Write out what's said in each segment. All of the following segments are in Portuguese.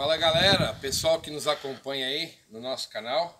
Fala galera, pessoal que nos acompanha aí no nosso canal.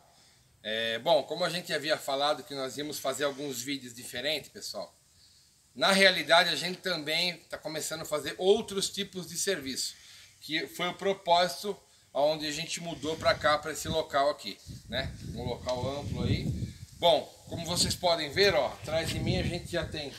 É, bom, como a gente havia falado que nós íamos fazer alguns vídeos diferentes, pessoal. Na realidade a gente também está começando a fazer outros tipos de serviço. Que foi o propósito onde a gente mudou para cá, para esse local aqui. Né? Um local amplo aí. Bom, como vocês podem ver, ó, atrás de mim a gente já tem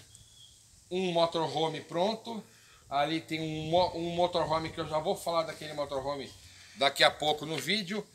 um motorhome pronto Ali tem um, um motorhome que eu já vou falar daquele motorhome daqui a pouco no vídeo.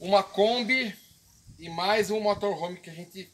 Uma Kombi e mais um motorhome que a gente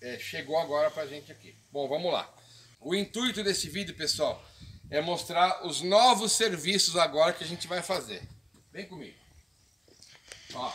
é, chegou agora pra gente aqui. Bom, vamos lá. O intuito desse vídeo, pessoal, é mostrar os novos serviços agora que a gente vai fazer. Vem comigo. Ó,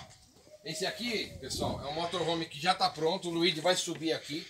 esse aqui, pessoal, é um motorhome que já está pronto. O Luigi vai subir aqui.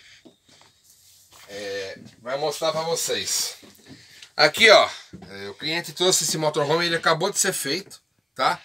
É, vai mostrar para vocês. Aqui, ó, é, o cliente trouxe esse motorhome, ele acabou de ser feito, tá?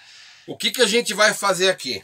O que que a gente vai fazer aqui?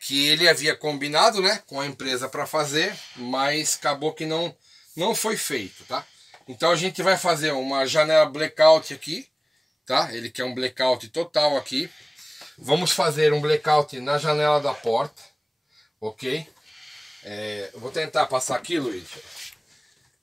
Que ele havia combinado, né, com a empresa para fazer, mas acabou que não não foi feito, tá? Então a gente vai fazer uma janela blackout aqui, tá? Ele quer um blackout total aqui. Vamos fazer um blackout na janela da porta, ok? É, vou tentar passar aqui, Luiz.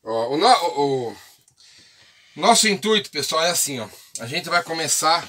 Ó, o, o, nosso intuito, pessoal, é assim, ó. A gente vai começar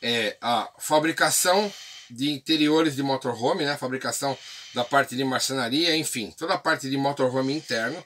é, a fabricação de interiores de motorhome, né? Fabricação da parte de marcenaria, enfim, toda a parte de motorhome interno.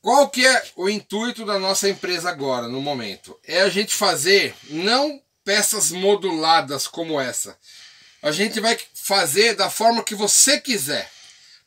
Qual que é o intuito da nossa empresa agora, no momento? É a gente fazer não peças moduladas como essa. A gente vai fazer da forma que você quiser.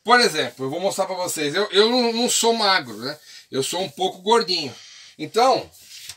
Por exemplo, eu vou mostrar para vocês. Eu, eu não sou magro, né? Eu sou um pouco gordinho. Então,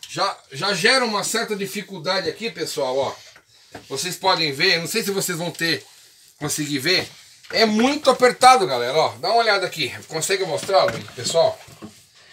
já, já gera uma certa dificuldade aqui, pessoal, ó. Vocês podem ver, não sei se vocês vão ter, conseguir ver. É muito apertado, galera, ó. Dá uma olhada aqui. Consegue mostrar, pessoal?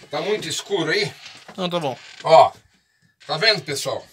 Tá muito escuro aí? Não, tá bom. Ó, tá vendo, pessoal?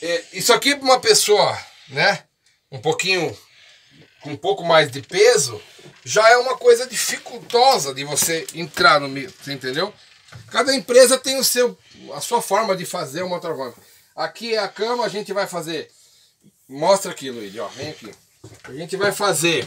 É, isso aqui para uma pessoa, né, um pouquinho, com um pouco mais de peso, já é uma coisa dificultosa de você entrar no meio, entendeu? Cada empresa tem o seu, a sua forma de fazer o motorhome. Aqui é a cama, a gente vai fazer. Mostra aqui, Luiz, ó, vem aqui. A gente vai fazer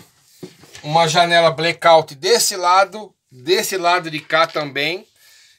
uma janela blackout desse lado, desse lado de cá também.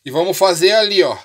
E vamos fazer ali, ó.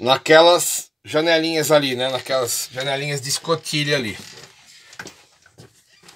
Naquelas janelinhas ali, né? Naquelas janelinhas de escotilha ali.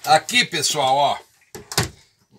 Aqui, pessoal, ó.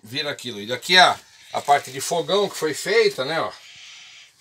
Vira aqui, Luiz. Aqui é a, a parte de fogão que foi feita, né, ó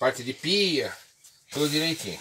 parte de pia, tudo direitinho.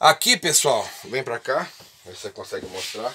Aqui, pessoal, vem pra cá, ver se você consegue mostrar.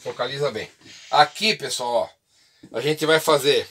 Focaliza bem. Aqui, pessoal, ó, a gente vai fazer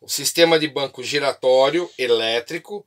o sistema de banco giratório elétrico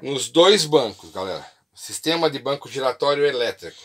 nos dois bancos, galera. Sistema de banco giratório elétrico.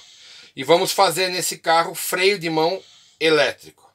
E vamos fazer nesse carro freio de mão elétrico.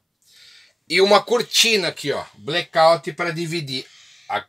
E uma cortina aqui, ó, blackout para dividir a,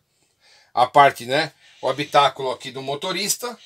a parte, né, o habitáculo aqui do motorista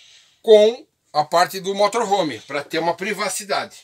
com a parte do motorhome, para ter uma privacidade,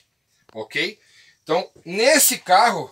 ok? Então, nesse carro,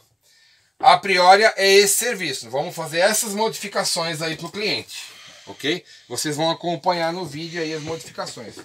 a priori é esse serviço. Vamos fazer essas modificações aí para o cliente, ok? Vocês vão acompanhar no vídeo aí as modificações.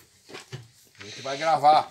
A gente vai gravar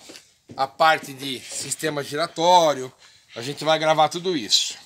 a parte de sistema giratório, a gente vai gravar tudo isso.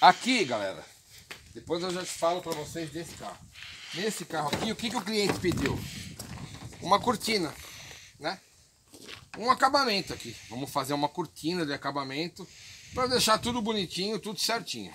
Aqui, galera, depois eu já falo para vocês desse carro. Nesse carro aqui, o que, que o cliente pediu? Uma cortina, né? Um acabamento aqui. Vamos fazer uma cortina de acabamento para deixar tudo bonitinho, tudo certinho.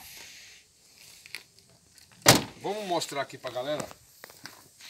Vamos mostrar aqui pra galera.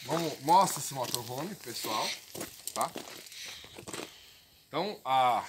Vamos, mostra esse motorhome, pessoal, tá? Então, a,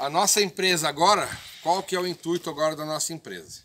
a nossa empresa agora, qual que é o intuito agora da nossa empresa?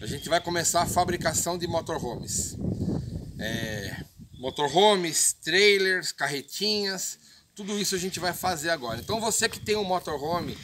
A gente vai começar a fabricação de motorhomes é, motorhomes, trailers, carretinhas, tudo isso a gente vai fazer agora. Então você que tem um motorhome,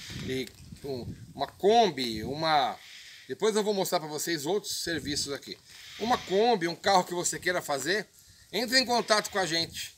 uma Kombi, uma... Depois eu vou mostrar para vocês outros serviços aqui. Uma Kombi, um carro que você queira fazer, entre em contato com a gente.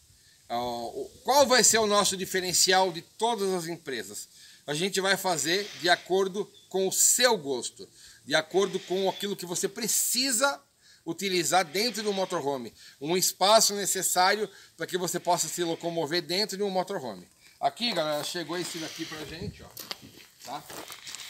Qual vai ser o nosso diferencial de todas as empresas? A gente vai fazer de acordo com o seu gosto, de acordo com aquilo que você precisa utilizar dentro do motorhome, um espaço necessário para que você possa se locomover dentro de um motorhome. Aqui, galera, chegou esse daqui pra gente, ó. Tá?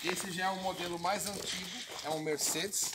Esse já é o modelo mais antigo, é um Mercedes.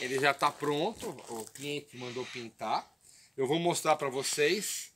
Ele já tá pronto, o cliente mandou pintar. Eu vou mostrar pra vocês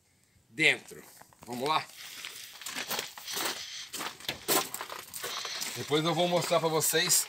dentro. Vamos lá? Depois eu vou mostrar pra vocês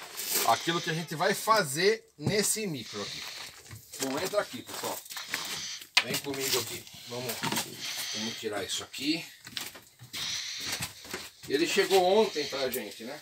aquilo que a gente vai fazer nesse micro aqui. Bom, entra aqui, pessoal. Vem comigo aqui. Vamos, vamos tirar isso aqui. Ele chegou ontem pra gente, né?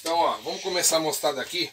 Então, ó, vamos começar a mostrar daqui.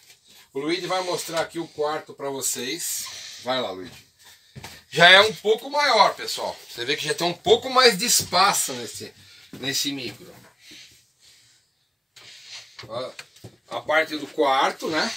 O Luigi vai mostrar aqui o quarto pra vocês. Vai lá, Luigi. Já é um pouco maior, pessoal. Você vê que já tem um pouco mais de espaço nesse, nesse micro. Ó, a parte do quarto, né?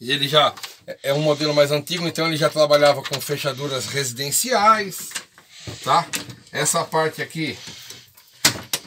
E ele já é um modelo mais antigo, então ele já trabalhava com fechaduras residenciais, tá? Essa parte aqui,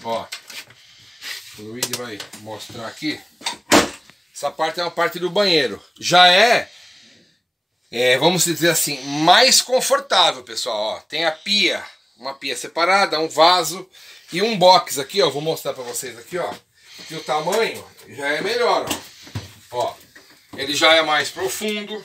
ó, o Luigi vai mostrar aqui. Essa parte é uma parte do banheiro. Já é, é, vamos dizer assim, mais confortável, pessoal. Ó, tem a pia, uma pia separada, um vaso e um box aqui, ó. Vou mostrar para vocês aqui, ó. Que o tamanho já é melhor, ó. ó. Ele já é mais profundo.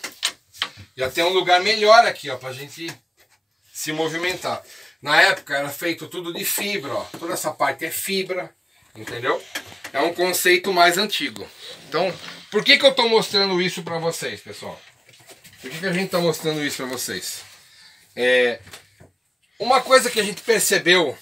Já tem um lugar melhor aqui, ó, pra gente se movimentar. Na época era feito tudo de fibra, ó. Toda essa parte é fibra, entendeu? É um conceito mais antigo. Então, por que que eu tô mostrando isso pra vocês, pessoal? Por que que a gente tá mostrando isso pra vocês? É, uma coisa que a gente percebeu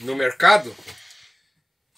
no mercado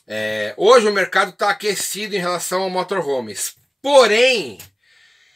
é, hoje o mercado está aquecido em relação a motorhomes. Porém,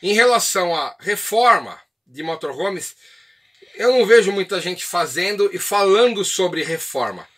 em relação à reforma de motorhomes, eu não vejo muita gente fazendo e falando sobre reforma.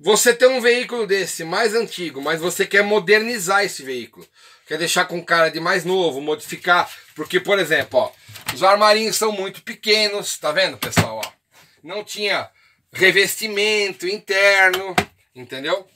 Você tem um veículo desse mais antigo, mas você quer modernizar esse veículo. Quer deixar com cara de mais novo, modificar. Porque, por exemplo, ó, os armarinhos são muito pequenos, tá vendo, pessoal? Ó, não tinha revestimento interno, entendeu?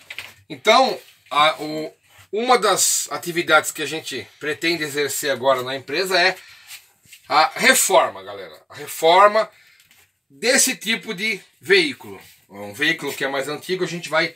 Então, a, o, uma das atividades que a gente pretende exercer agora na empresa é a reforma, galera. A reforma desse tipo de veículo. Um veículo que é mais antigo, a gente vai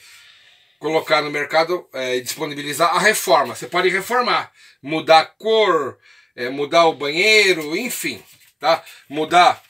colocar no mercado é, disponibilizar a reforma. Você pode reformar, mudar a cor, é, mudar o banheiro, enfim, tá? Mudar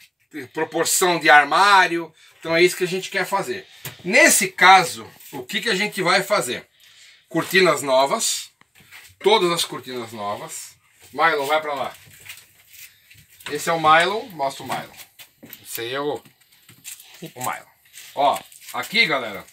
proporção de armário. Então é isso que a gente quer fazer. Nesse caso, o que, que a gente vai fazer? Cortinas novas, todas as cortinas novas. Mylon, vai para lá. Esse é o Mylon, mostra o Mylon. Esse aí é o, o Mylon. Ó, aqui galera,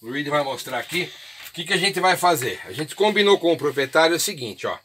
o Luiz vai mostrar aqui o que, que a gente vai fazer. A gente combinou com o proprietário o seguinte, ó.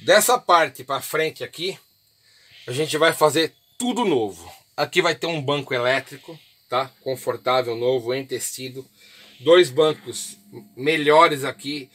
Dessa parte para frente aqui, a gente vai fazer tudo novo. Aqui vai ter um banco elétrico, tá? Confortável, novo, em tecido. Dois bancos melhores aqui,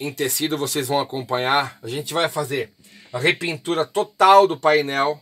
em tecido, vocês vão acompanhar. A gente vai fazer a repintura total do painel,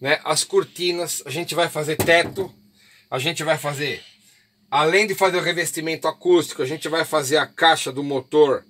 né? As cortinas, a gente vai fazer teto, a gente vai fazer, além de fazer o revestimento acústico, a gente vai fazer a caixa do motor,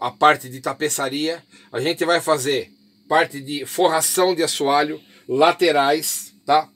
a parte de tapeçaria, a gente vai fazer parte de forração de assoalho, laterais, tá?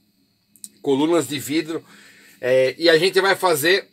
Colunas de vidro. É, e a gente vai fazer,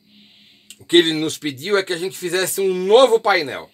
o que ele nos pediu é que a gente fizesse um novo painel,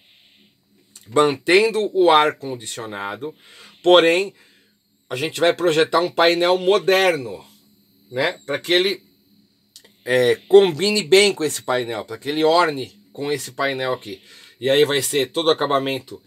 mantendo o ar condicionado, porém a gente vai projetar um painel moderno, né? Para que ele é, combine bem com esse painel, para que ele orne com esse painel aqui. E aí vai ser todo o acabamento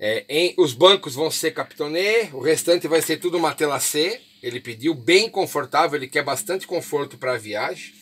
é, em, os bancos vão ser Capitonê, o restante vai ser tudo Matela C. Ele pediu bem confortável, ele quer bastante conforto para a viagem.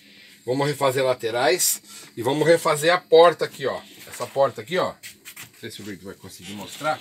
Vamos refazer laterais e vamos refazer a porta aqui, ó. Essa porta aqui, ó. Não sei se o Rick vai conseguir mostrar.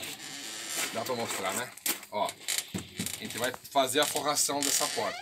Dá para mostrar, né? Ó. A gente vai fazer a forração dessa porta.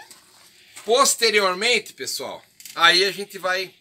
Posteriormente, pessoal, aí a gente vai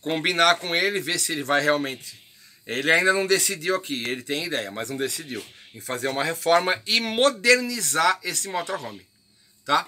combinar com ele, ver se ele vai realmente ele ainda não decidiu aqui, ele tem ideia, mas não decidiu em fazer uma reforma e modernizar esse motorhome, tá?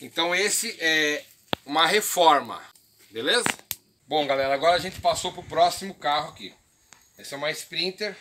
Então esse é uma reforma, beleza? Bom, galera, agora a gente passou pro próximo carro aqui. Essa é uma Sprinter,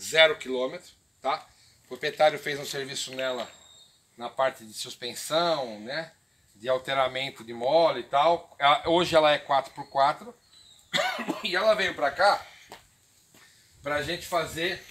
zero quilômetro, tá? O proprietário fez um serviço nela na parte de suspensão, né? de alteramento de mola e tal. Ela, hoje ela é 4x4 e ela veio para cá pra gente fazer.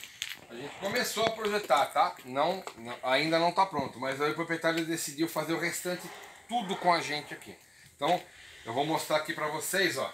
A gente começou a projetar, tá? Não, não ainda não tá pronto, mas aí o proprietário decidiu fazer o restante tudo com a gente aqui. Então, eu vou mostrar aqui para vocês, ó.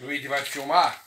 O vai filmar.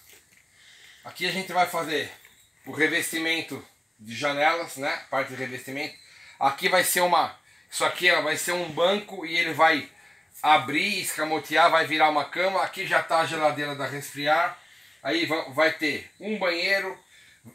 Aqui a gente vai fazer o revestimento de janelas, né? Parte de revestimento. Aqui vai ser uma isso aqui ó, vai ser um banco e ele vai abrir, escamotear, vai virar uma cama. Aqui já está a geladeira da resfriar. Aí vai ter um banheiro.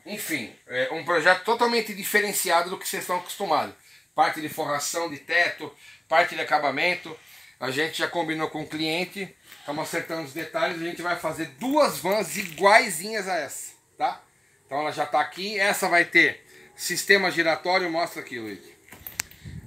Enfim, é um projeto totalmente diferenciado do que vocês estão acostumados. Parte de forração de teto, parte de acabamento. A gente já combinou com o cliente, estamos acertando os detalhes. A gente vai fazer duas vans iguaizinhas a essa, tá? Então ela já está aqui. Essa vai ter sistema giratório. Mostra aqui, Luiz.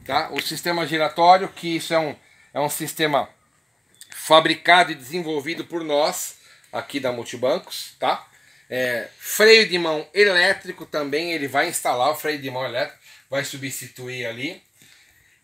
Tá? O sistema giratório, que isso é um, é um sistema fabricado e desenvolvido por nós aqui da Multibancos, tá? É, freio de mão elétrico também, ele vai instalar o freio de mão elétrico, vai substituir ali.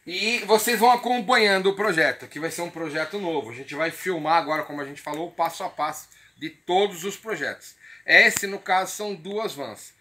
E vocês vão acompanhando o projeto, que vai ser um projeto novo. A gente vai filmar agora, como a gente falou, o passo a passo de todos os projetos. Esse, no caso, são duas vans.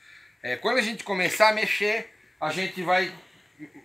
É, quando a gente começar a mexer, a gente vai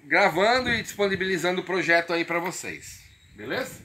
gravando e disponibilizando o projeto aí para vocês. Beleza?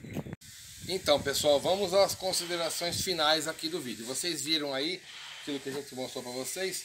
Então, pessoal, vamos às considerações finais aqui do vídeo. Vocês viram aí aquilo que a gente mostrou para vocês.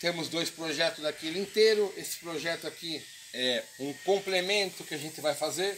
Temos dois projetos daquele inteiro. Esse projeto aqui é um complemento que a gente vai fazer.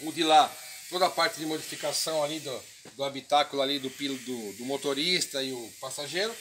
O de lá, toda a parte de modificação ali do, do habitáculo ali do, do, do motorista e o passageiro.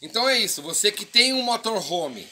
Então é isso, você que tem um motorhome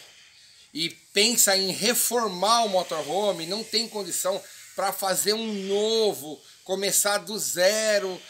e pensa em reformar o motorhome, não tem condição para fazer um novo, começar do zero,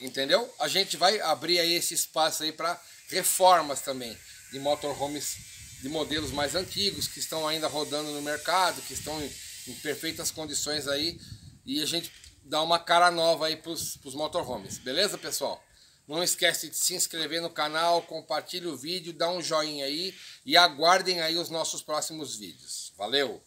entendeu? A gente vai abrir aí esse espaço aí para reformas também de motorhomes de modelos mais antigos que estão ainda rodando no mercado, que estão em, em perfeitas condições aí e a gente dá uma cara nova aí para os motorhomes, beleza pessoal? Não esquece de se inscrever no canal, compartilhe o vídeo, dá um joinha aí e aguardem aí os nossos próximos vídeos. Valeu!